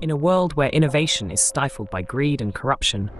In a world where innovation is stifled by greed and corruption,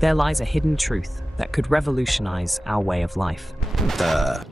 there lies a hidden truth that could revolutionize our way of life. Uh,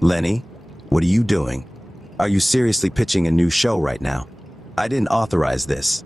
Lenny, what are you doing? Are you seriously pitching a new show right now? I didn't authorize this.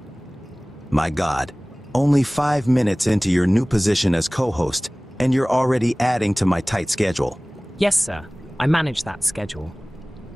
My God, only five minutes into your new position as co-host, and you're already adding to my tight schedule. Yes, sir, I manage that schedule.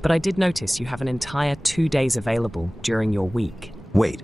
But I did notice you have an entire two days available during your week. Wait,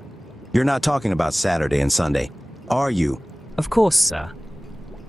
you're not talking about Saturday and Sunday, are you? Of course, sir.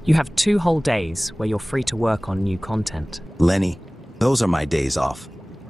You have two whole days where you're free to work on new content. Lenny, those are my days off.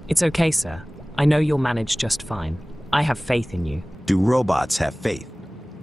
It's okay, sir. I know you'll manage just fine. I have faith in you. Do robots have faith?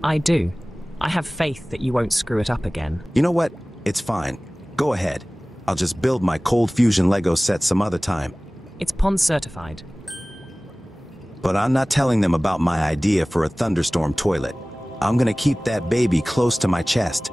I do. I have faith that you won't screw it up again. You know what? It's fine. Go ahead. I'll just build my cold fusion Lego set some other time. It's Pons certified. But I'm not telling them about my idea for a thunderstorm toilet. I'm gonna keep that baby close to my chest.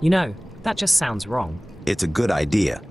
You know, that just sounds wrong. It's a good idea.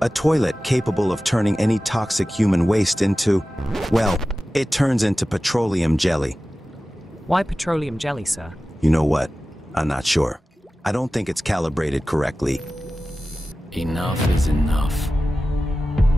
A toilet capable of turning any toxic human waste into, well, it turns into petroleum jelly. Why petroleum jelly, sir? You know what? I'm not sure. I don't think it's calibrated correctly. Enough is enough.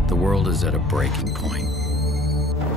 The world is at a breaking point.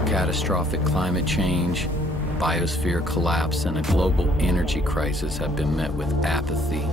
Catastrophic climate change, biosphere collapse, and a global energy crisis have been met with apathy,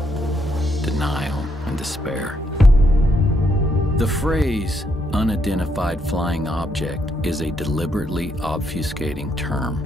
denial, and despair. The phrase unidentified flying object is a deliberately obfuscating term.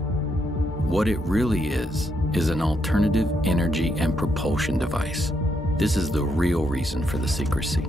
What it really is, is an alternative energy and propulsion device. This is the real reason for the secrecy.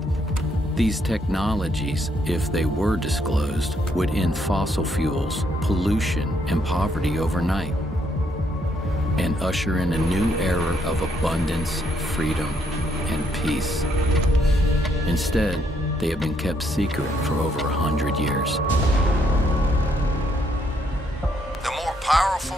These technologies, if they were disclosed, would end fossil fuels, pollution, and poverty overnight, and usher in a new era of abundance, freedom, and peace. Instead, they have been kept secret for over a hundred years. The more powerful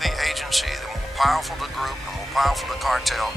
the agency, the more powerful the group, the more powerful the cartel,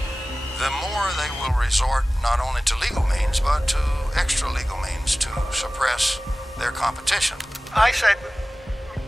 the more they will resort not only to legal means, but to extra legal means to suppress their competition. I said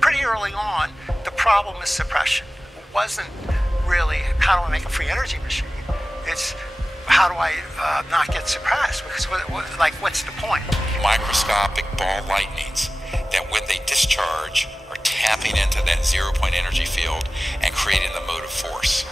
pretty early on the problem is suppression. It wasn't really how do I make a free energy machine? It's how do I uh, not get suppressed? Because what, what, like, what's the point? Microscopic ball lightnings that, when they discharge, are tapping into that zero point energy field and creating the motive force.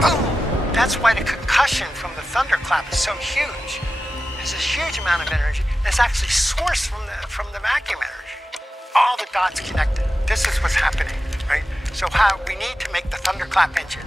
Boom! That's why the concussion from the thunderclap is so huge. There's this huge amount of energy that's actually sourced from the from the vacuum energy. All the dots connected. This is what's happening, right? So how we need to make the thunderclap engine.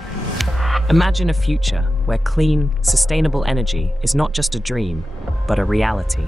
Imagine a future where clean, sustainable energy is not just a dream, but a reality.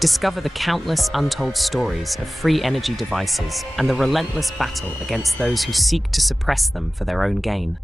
Discover the countless untold stories of free energy devices and the relentless battle against those who seek to suppress them for their own gain.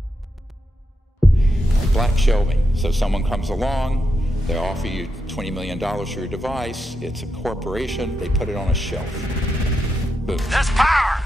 Black shelving. So someone comes along, they offer you $20 million for your device, it's a corporation, they put it on a shelf. Boom. This power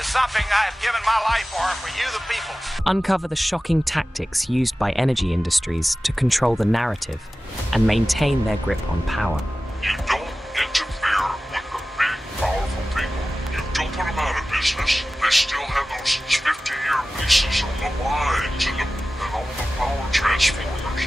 is something I have given my life for, for you, the people. Uncover the shocking tactics used by energy industries to control the narrative and maintain their grip on power. You don't interfere with the big, powerful people. You don't put them out of business. They still have those 50-year leases on the lines and, the, and all the power transformers.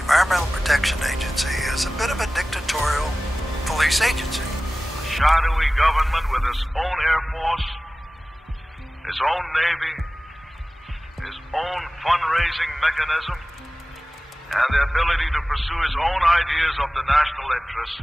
Environmental Protection Agency is a bit of a dictatorial police agency. A shadowy government with its own Air Force, its own Navy, its own fundraising mechanism, and the ability to pursue his own ideas of the national interest,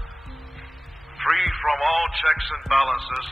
free from all checks and balances,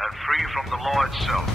and free from the law itself.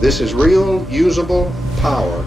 This is real, usable power.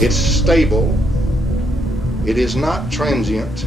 It's stable. It is not transient.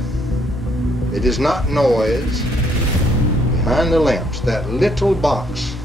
It is not noise. Behind the lamps, that little box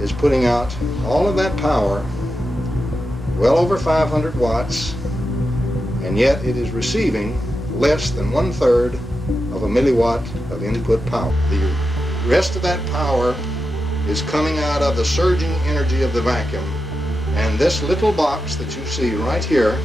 is putting out all of that power, well over 500 watts, and yet it is receiving less than one third of a milliwatt of input power. The rest of that power is coming out of the surging energy of the vacuum. And this little box that you see right here,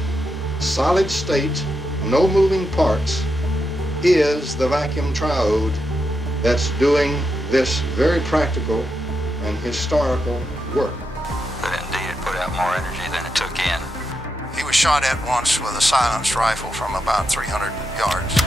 solid state, no moving parts, is the vacuum triode that's doing this very practical and historical work. But indeed, put out more energy than shot at once with a silenced rifle from about 300 yards.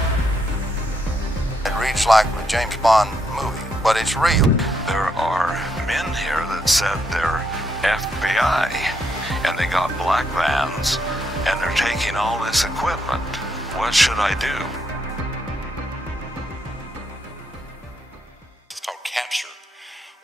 It reads like a James Bond movie, but it's real. There are men here that said they're FBI and they got black vans and they're taking all this equipment. What should I do? It's called capture,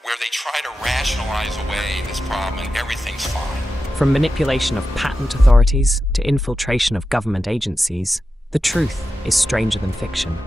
where they try to rationalize away this problem and everything's fine. From manipulation of patent authorities to infiltration of government agencies, the truth is stranger than fiction.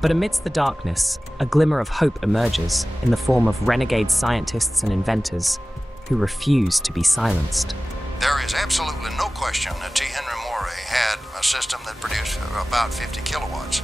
But amidst the darkness, a glimmer of hope emerges in the form of renegade scientists and inventors who refuse to be silenced. There is absolutely no question that T. Henry Moray had a system that produced about 50 kilowatts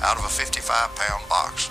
out of a 55 pound box.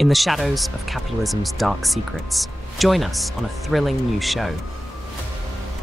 In the shadows of capitalism's dark secrets, join us on a thrilling new show.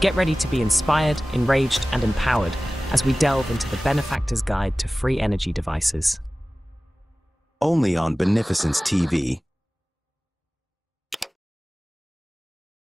Get ready to be inspired, enraged, and empowered as we delve into the benefactor's guide to free energy devices. Only on Beneficence TV.